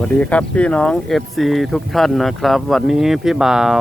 วัสดีครับพี่น้อง FC ทุกท่านนะครับ วันนี้พี่บ่าว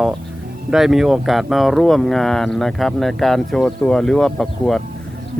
ได้มีโอกาสมาร่วมงานนะครับ ในการโชว์ตัวหรือว่าประกวด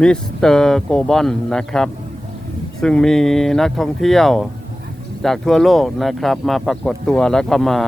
มิสเตอร์โกบอนนะครับ ซึ่งมีนักท่องเที่ยวจากทั่วโลกนะครับมาปรากฏตัวแล้วก็มา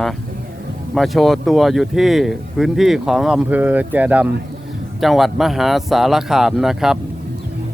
มาโชว์ตัวอยู่ที่พื้นที่ของอำเภอแจดำจังหวัดมหาสารคามนะครับ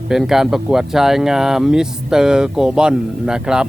เป็นการประกวดชายงามมิสเตอร์โกบอนนะครับ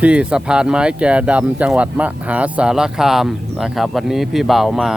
ที่สะพานไม้แก่ดำจังหวัดมหาสารคามนะครับ วันนี้พี่เบาวมา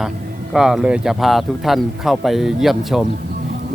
ก็เลยจะพาทุกท่านเข้าไปเยี่ยมชม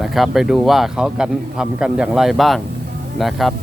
นะครับ ไปดูว่าเขากันทำกันอย่างไรบ้างนะครับ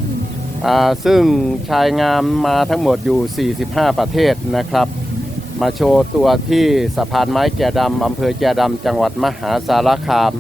ซึ่งชายงามมาทั้งหมดอยู่ 45 ประเทศนะครับ มาโชว์ตัวที่สะพานไม้แก่ดำอำเภอแก่ดำจังหวัดมหาสารคาม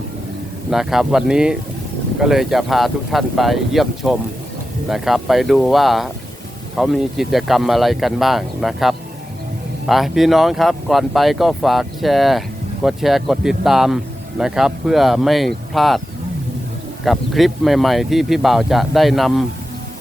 นะครับ วันนี้ก็เลยจะพาทุกท่านไปเยี่ยมชมนะครับ ไปดูว่า เขามีกิจกรรมอะไรกันบ้างนะครับไปพี่น้องครับก่อนไปก็ฝากแชร์ กดแชร์กดติดตามนะครับ เพื่อไม่พลาดกับคลิปใหม่ ๆ ที่พี่บ่าวจะได้นำ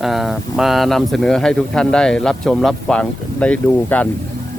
ามานำเสนอให้ทุกท่านได้รับชมรับฟังได้ดูกัน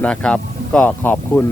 นะครับ ก็ขอบคุณ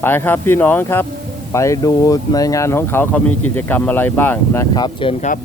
ไปครับพี่น้องครับ ไปดูในงานของเขาเขามีกิจกรรมอะไรบ้างนะครับ เชิญครับ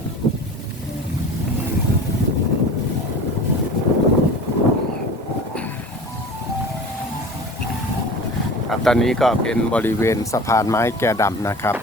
ครับตอนนี้ก็เป็นบริเวณสะพานไม้แก่ดำนะครับ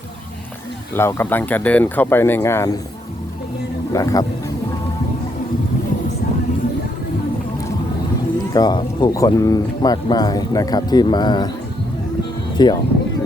เรากำลังจะเดินเข้าไปในงานนะครับ ก็ผู้คนมากมายนะครับที่มาเที่ยว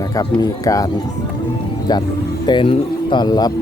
นะครับ มีการจัดเต็นท์ต้อนรับ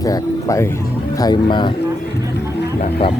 แขกไปไทยมานะครับ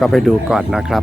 ก็ไปดูก่อนนะครับ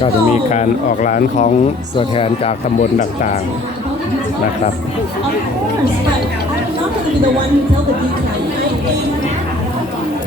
ก็จะมีการออกร้านของตัวแทนจากตำบลต่างๆนะครับ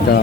ก็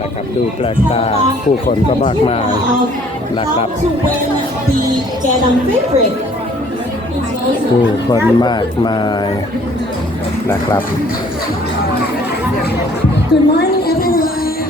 นะครับดูแปลกตาผู้คนก็มากมายนะครับ ผู้คนมากมายนะครับ Good morning, everyone.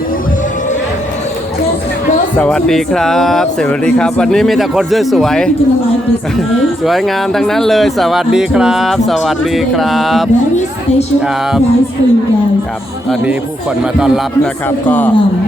Yes, welcome สวัสดีครับ สวัสดีครับ วันนี้มีแต่คนสวย to the live display. ๆสวยงามทั้งนั้นเลย สวัสดีครับ สวัสดีครับ Very special ครับ prize for you guys. ครับตอนนี้ผู้คนมาต้อนรับนะครับ ก็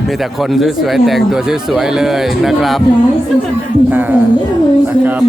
มีแต่คนสวยๆแต่งตัวสวยๆเลยนะครับ Prize is beautiful. Ah, Little rules, very นะครับ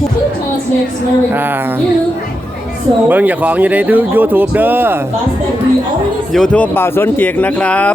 easy. You just take two concerts very easy Ah. to do. So, เบิ้งอย่าของอยู่ในยูทูบเด้อ bus that we already ยูทูบบ่าวสนจิกนะครับ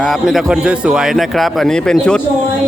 ครับมีแต่คนสวยๆนะครับ อันนี้เป็นชุด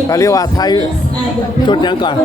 เขาเรียกว่าไทยชุดยังก่อน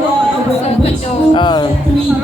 เออ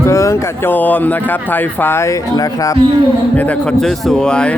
เจิงกระโจมนะครับไทยไฟท์นะครับมีแต่คนสวย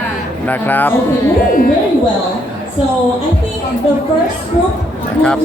ๆนะครับ Okay, very, very well. So I think the first group will ครับ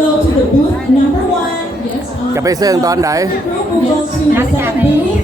จะไปเซิงตอนไหน the group will go to the second booth.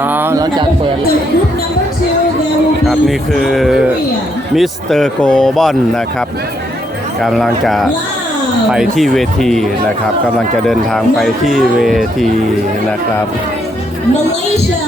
อ๋อ หลังจากเปิด The group number two, there will ครับ be นี่คือมิสเตอร์โกบอนนะครับกำลังจะไป Wow. ที่เวทีนะครับกำลังจะเดินทางไปที่เวทีนะครับ Malaysia.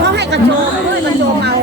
เขาให้กระโจมด้วยกระโจมเอา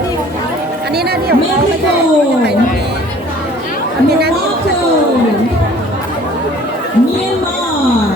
อันนี้หน้าที่ของเขาไม่ใช่จะไปตรงนี้มันเป็นหน้าที่ของกระโจ Morocco. Myanmar.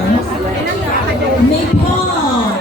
Nepal.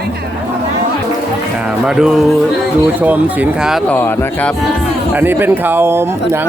อ่า มาดูดูชมสินค้าต่อนะครับ อันนี้เป็นเขาหยัง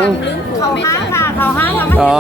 เขาห้างค่ะเขาห้างเราไม่อ๋อ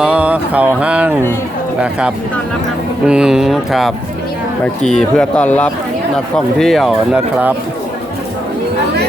เขาห้างนะครับตอนรับนะอืมครับเมื่อกี้เพื่อต้อนรับนักท่องเที่ยวนะครับ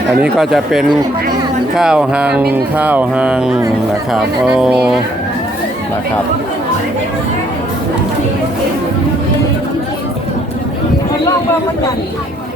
อันนี้ก็จะเป็นข้าวหังข้าวหังนะครับโอ้นะครับคนโลกเบอร์มันใหญ่อ่า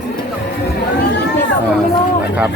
นะครับ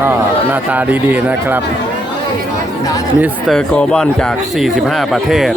ก็หน้าตาดีๆนะครับ มิสเตอร์โกบอนจาก 45 ประเทศ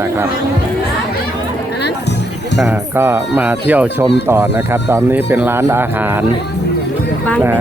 นะครับอ่าก็มาเที่ยวชมต่อนะครับ ตอนนี้เป็นร้านอาหารนะ